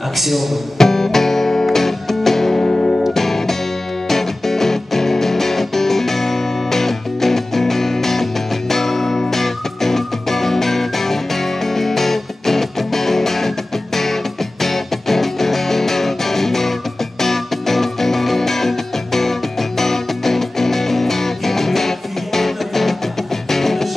握手を。